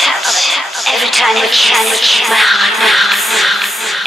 touch. Every time we kiss, my heart melts.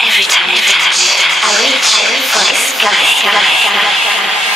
Every time we touch, I reach for the sky.